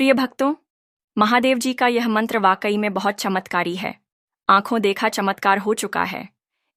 प्रिय भक्तों, महादेव जी का यह मंत्र वाकई में बहुत चमत्कारी है। आँखों देखा चमत्कार हो चुका है।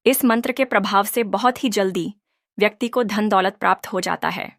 इस मंत्र के प्रभाव से बहुत ही जल्दी व्यक्ति को धन दौलत प्राप्त हो जाता है।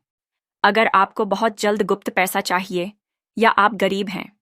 अगर आपको बहुत जल्द गुप्त पैसा चाहिए या आप गरीब हैं,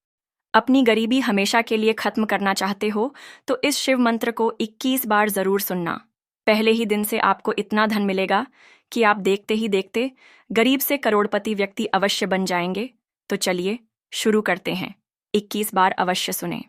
अपनी गरीबी हमेशा के लिए खत्म करना चाहते हो तो इस शिव मंत्र को 21 बार ज़रूर सुनना। पहले ही दिन से आपको इतना धन मिलेगा कि आप देखते ही देखते गरीब से करोड़पति व्यक्ति अवश्य बन जाएँगे। तो चलिए शुरू करते हैं। 21 बार अवश्य सुने।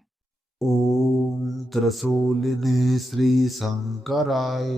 ॐ त्रसूलिने श्रीशङ्कराय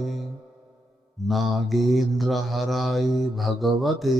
नागेन्द्रहराय भगवते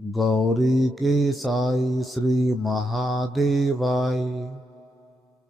गौरीकेशाय श्रीमहादेवाय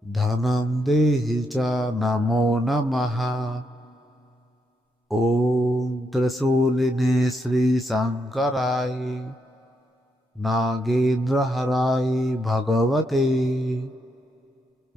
धनं देहि च नमो नमः। ॐ त्रिशूलिने श्रीशङ्कराय नागेन्द्रहराय भगवते।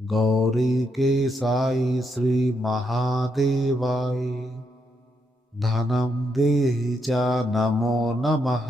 गौरीकेशाय श्रीमहादेवाय। धनं देहि च नमो नमः।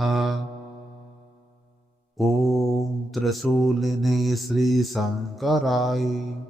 ॐ त्रिशूलिने श्रीशङ्कराय।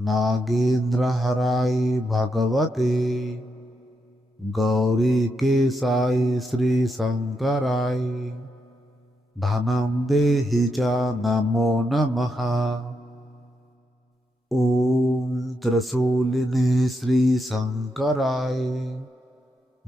नागेन्द्रहराय भगवते। गौरीकेशाय श्रीशङ्कराय धनं देहि च नमो नमः। ॐ त्रिशूलिने श्रीशङ्कराय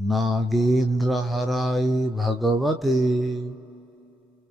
नागेन्द्रहराय भगवते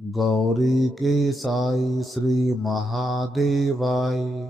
गौरीकेशाय श्रीमहादेवाय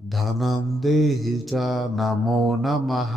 धनं देहि च नमो नमः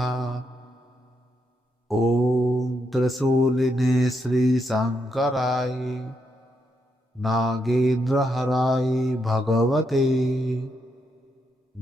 ॐ त्रिशूलिने श्रीशङ्कराय नागेन्द्रहराय भगवते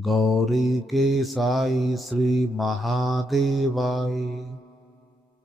गौरीकेशाय श्रीमहादेवाय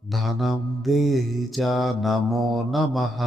धनं देहि च नमो नमः।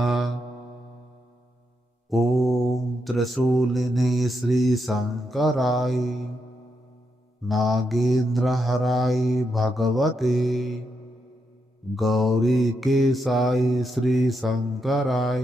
ॐ त्रिशूलिने श्रीशङ्कराय नागेन्द्रहराय भगवते गौरीकेशाय श्रीशङ्कराय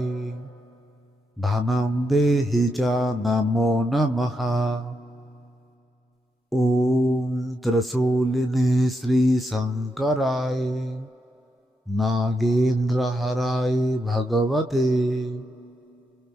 धनं देहि च नमो नमः। ॐ त्रिशूलिने श्रीशङ्कराय नागेन्द्रहराय भगवते।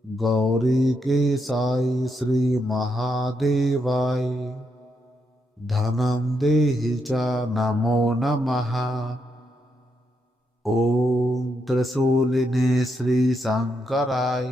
गौरीकेशाय श्रीमहादेवाय। धनं देहि च नमो नमः ॐ त्रिशूलिने श्रीशङ्कराय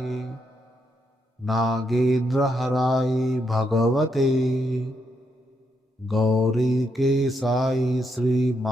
नागेन्द्रहराय भगवते गौरीकेशाय श्रीमहादेवाय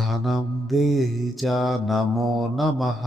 धनं देहि च नमो नमः।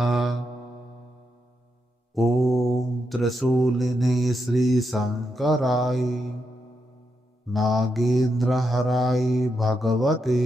ॐ त्रिशूलिने श्रीशङ्कराय नागेन्द्रहराय भगवते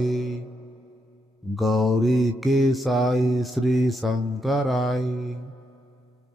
गौरीकेशाय श्रीशङ्कराय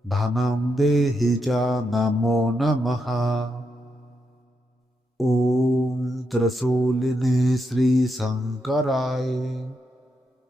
धनं देहि च नमो नमः। ॐ त्रिशूलिने श्रीशङ्कराय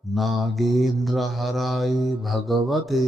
नागेन्द्रहराय भगवते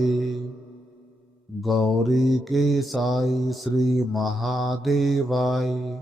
गौरीकेशाय श्रीमहादेवाय।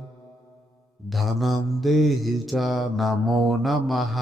धनं देहि च नमो नमः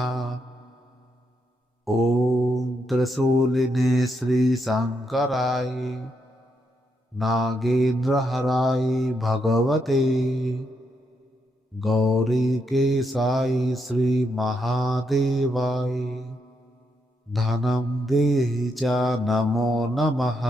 ॐ त्रिशूलिने श्रीशङ्कराय नागेन्द्रहराय भगवते, गौरीकेशाय श्रीमहादेवाय धनं देहि च नमो नमः।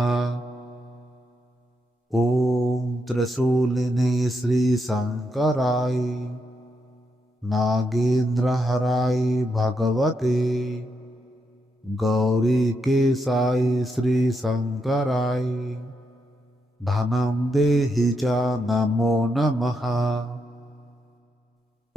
ॐ त्रिशूलिने श्रीशङ्कराय नागेन्द्रहराय भगवते। गौरीकेशाय श्रीशङ्कराय धनं देहि च नमो नमः।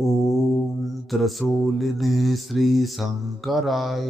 ॐ त्रिशूलिने श्रीशङ्कराय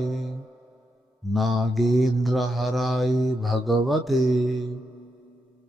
नागेन्द्रहराय भगवते।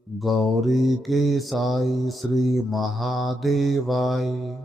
गौरीकेशाय श्रीमहादेवाय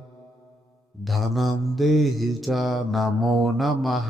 धनं देहि च नमो नमः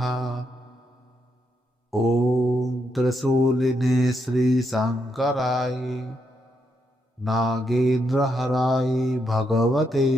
ॐ त्रिशूलिने श्रीशङ्कराय नागेन्द्रहराय भगवते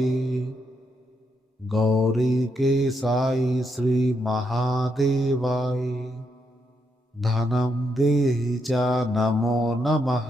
गौरीकेशाय श्रीमहादेवाय धनं देहि च नमो नमः।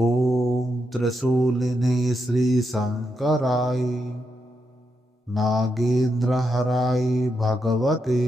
ॐ त्रिशूलिने श्रीशङ्कराय नागेन्द्रहराय भगवते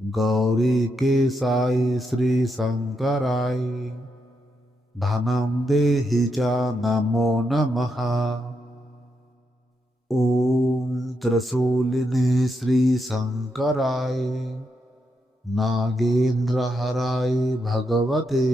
गौरीकेशाय श्रीशङ्कराय धनं देहि च नमो नमः। ॐ त्रिशूलिने श्रीशङ्कराय नागेन्द्रहराय भगवते।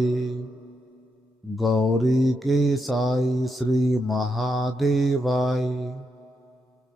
गौरीकेशाय श्रीमहादेवाय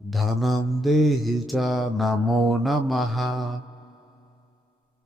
धनं देहि च नमो नमः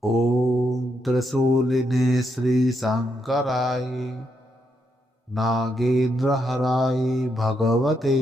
ॐ त्रिशूलिने श्रीशङ्कराय नागेन्द्रहराय भगवते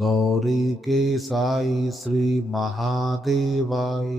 गौरीकेशाय श्रीमहादेवाय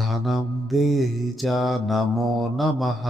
धनं देहि च नमो नमः।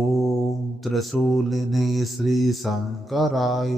ॐ त्रिशूलिने श्रीशङ्कराय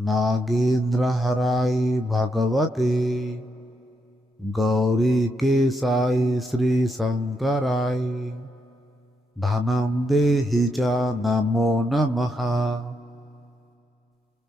नागेन्द्रहराय भगवते गौरीकेशाय श्रीशङ्कराय। धनं देहि च नमो नमः।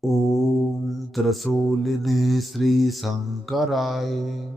ॐ त्रिशूलिने श्रीशङ्कराय।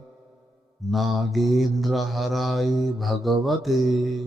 नागेन्द्रहराय भगवते।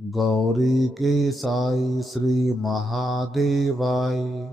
गौरीकेशाय श्रीमहादेवाय।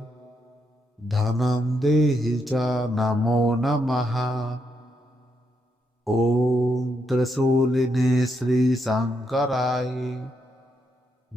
धनं देहि च नमो नमः ॐ त्रिशूलिने श्रीशङ्कराय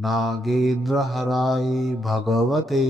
नागेन्द्रहराय भगवते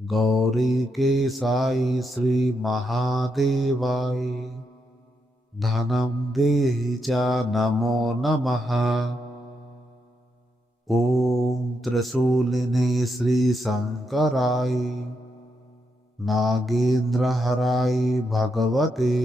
गौरीकेशाय श्रीमहादेवाय धनं देहि च नमो नमः। ॐ त्रिशूलिने श्रीशङ्कराय नागेन्द्रहराय भगवते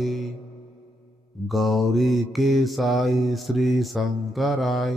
गौरीकेशाय श्रीशङ्कराय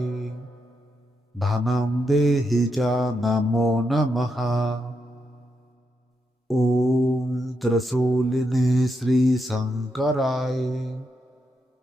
धनं देहि च नमो नमः। ॐ त्रिशूलिने श्रीशङ्कराय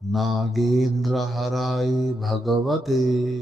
नागेन्द्रहराय भगवते।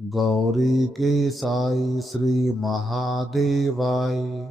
गौरीकेशाय श्रीमहादेवाय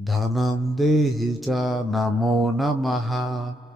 धनं देहि च नमो नमः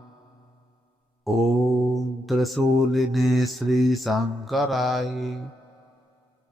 ॐ त्रिशूलिने श्रीशङ्कराय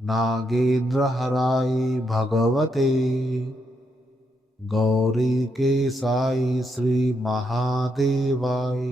नागेन्द्रहराय भगवते गौरीकेशाय श्रीमहादेवाय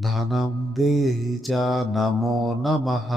धनं देहि च नमो नमः।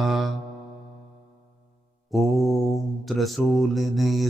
ॐ त्रिशूलिने